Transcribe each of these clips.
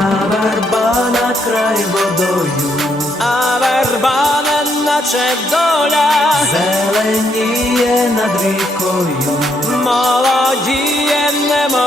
а верба на край водою, а верба наче доля, зеленіє над рікою, молодіє нема.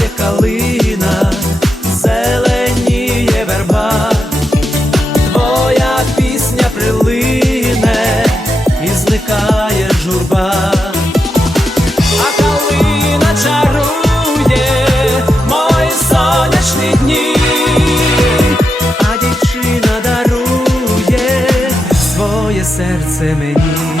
серце мені,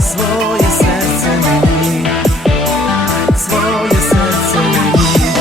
своє серце мені, своє серце мені.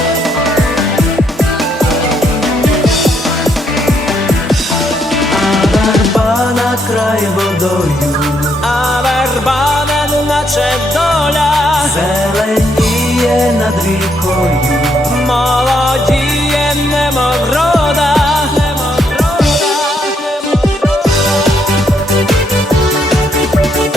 А на край водою, а вербана, ну, наче доля, зеленіє над рікою, молоді.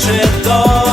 却都